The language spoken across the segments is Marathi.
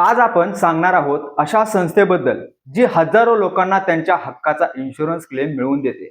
आज आपण सांगणार आहोत अशा संस्थेबद्दल जी हजारो लोकांना त्यांच्या हक्काचा इन्शुरन्स क्लेम मिळवून देते.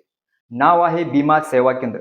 नाव आहे बीमा सेवा केंद्र.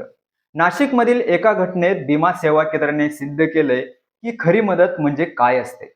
नाशिकमधील एका घटनेत बीमा सेवा केंद्राने सिद्ध केलंय की खरी मदत म्हणजे काय असते.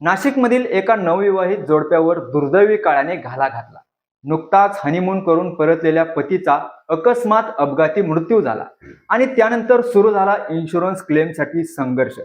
नाशिकमधील एका नवविवाहित जोडप्यावर दुर्दैवी काळाने घाला घातला. नुकताच हनीमून करून परतलेल्या पतीचा अकस्मात अपघाती मृत्यू झाला आणि त्यानंतर सुरू झाला इन्शुरन्स क्लेमसाठी संघर्ष.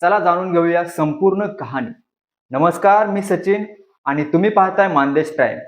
चला जाणून घेऊया संपूर्ण कहाणी. नमस्कार मी सचिन आणि तुम्ही पाहताय मानदेश टाईम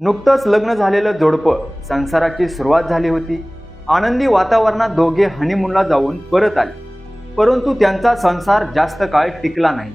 नुकतंच लग्न झालेलं जोडपं संसाराची सुरुवात झाली होती. आनंदी वातावरणात दोघे हनीमूनला जाऊन परत आले. परंतु त्यांचा संसार जास्त काळ टिकला नाही.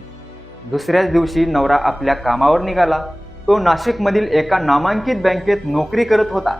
दुसऱ्याच दिवशी नवरा आपल्या कामावर निघाला. तो नाशिकमधील एका नामांकित बँकेत नोकरी करत होता.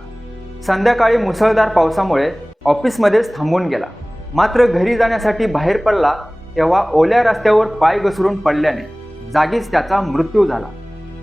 संध्याकाळी मुसळधार पावसामुळे ऑफिसमध्येच थांबून गेला. मात्र घरी जाण्यासाठी बाहेर पडला तेव्हा ओल्या रस्त्यावर पाय घसरून पडल्याने जागीच त्याचा मृत्यू झाला.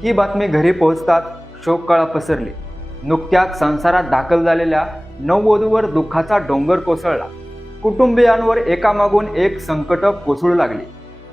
ही बातमी घरी पोहोचताच शोककळा पसरली. नुकत्याच संसारात दाखल झालेल्या नववधूवर दुःखाचा डोंगर कोसळला. कुटुंबियांवर एकामागून एक संकट कोसळू लागली.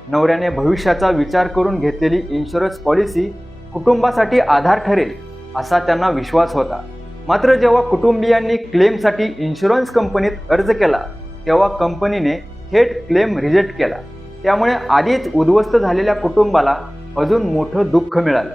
नवऱ्याने भविष्याचा विचार करून घेतलेली इन्शुरन्स पॉलिसी कुटुंबासाठी आधार ठरेल असा त्यांना विश्वास होता. मात्र जेव्हा कुटुंबियांनी क्लेमसाठी इन्शुरन्स कंपनीत अर्ज केला तेव्हा कंपनीने थेट क्लेम रिजेक्ट केला. त्यामुळे आधीच उद्ध्वस्त झालेल्या कुटुंबाला अजून मोठं दुःख मिळालं.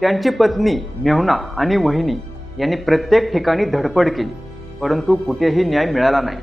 त्यांची पत्नी मेहुना आणि वहिनी यांनी प्रत्येक ठिकाणी धडपड केली परंतु कुठेही न्याय मिळाला नाही.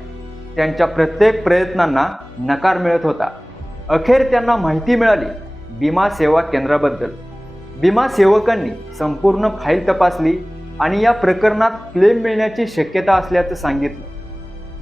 त्यांच्या प्रत्येक प्रयत्नांना नकार मिळत होता. अखेर त्यांना माहिती मिळाली विमा सेवा केंद्राबद्दल. विमा सेवकांनी संपूर्ण फाईल तपासली आणि या प्रकरणात क्लेम मिळण्याची शक्यता असल्याचं सांगितलं.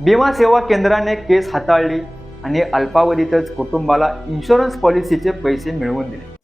विमा सेवा केंद्राने केस हाताळली आणि अल्पावधीतच कुटुंबाला इन्शुरन्स पॉलिसीचे पैसे मिळवून दिले.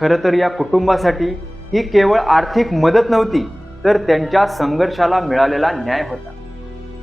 खरं तर या कुटुंबासाठी ही केवळ आर्थिक मदत नव्हती तर त्यांच्या संघर्षाला मिळालेला न्याय होता.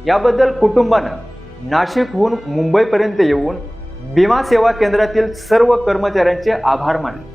याबद्दल कुटुंबानं नाशिकहून मुंबईपर्यंत येऊन विमा सेवा केंद्रातील सर्व कर्मचाऱ्यांचे आभार मानले.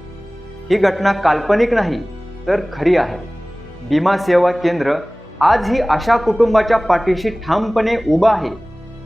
ही घटना काल्पनिक नाही तर खरी आहे. विमा सेवा केंद्र आजही अशा कुटुंबाच्या पाठीशी ठामपणे उभा आहे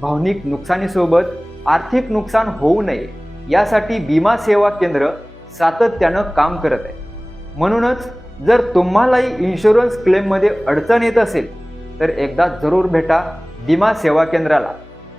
भावनिक नुकसानीसोबत आर्थिक नुकसान होऊ नये. यासाठी विमा सेवा केंद्र सातत्यानं काम करत आहे. म्हणूनच जर तुम्हालाही इन्शुरन्स क्लेममध्ये अडचण येत असेल तर एकदा जरूर भेटा विमा सेवा केंद्राला.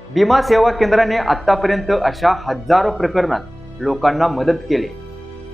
विमा सेवा केंद्राने आत्तापर्यंत अशा हजारो प्रकरणात लोकांना मदत केली.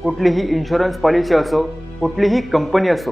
कुठलीही इन्शुरन्स पॉलिसी असो कुठलीही कंपनी असो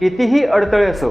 कितीही अडथळे असो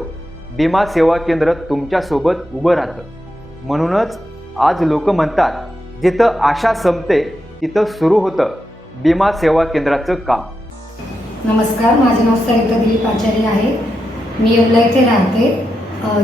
विमा सेवा केंद्र तुमच्यासोबत उभं राहतं. म्हणूनच आज लोक म्हणतात जिथं आशा संपते तिथं सुरू होतं बीमा सेवा केंद्राचं काम. नमस्कार माझे नाव सरिता दिलीप आचार्य आहे. मी येवला येथे राहते.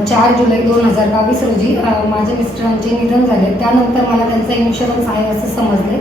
चार जुलै दोन हजार बावीस रोजी माझ्या मिस्टरांचे निधन झाले. त्यानंतर मला त्यांचा इन्शुरन्स आहे असं समजले.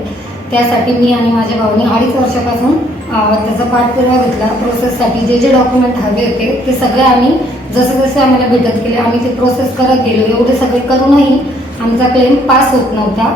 त्यासाठी मी आणि माझ्या भाऊनी अडीच वर्षापासून त्याचा पाठपुरावा घेतला. प्रोसेससाठी जे जे डॉक्युमेंट हवे होते ते सगळे आम्ही जसं जसे आम्हाला भेटत गेले आम्ही ते प्रोसेस करत गेलो. एवढे सगळे करूनही आमचा क्लेम पास होत नव्हता.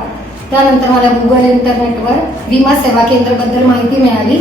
त्यानंतर मला गुगल इंटरनेटवर विमा सेवा केंद्राबद्दल माहिती मिळाली.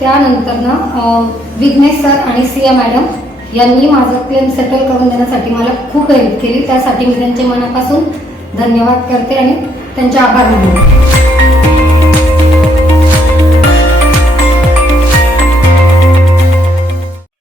त्यानंतरनं विघ्नेश सर आणि सिया मॅडम यांनी माझं क्लेम सेटल करून देण्यासाठी मला खूप हेल्प केली. त्यासाठी मी त्यांचे मनापासून धन्यवाद करते आणि त्यांचे आभार मानते.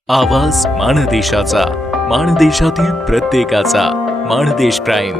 आवाज माणदेशाचा माणदेशातील प्रत्येकाचा माणदेश प्राईम.